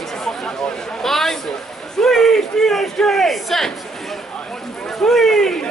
Nine. Please, DHD! Six. Please,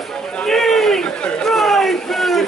need right food!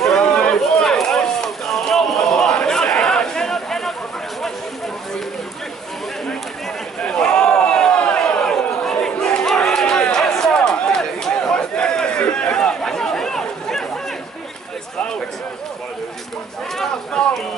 Oh!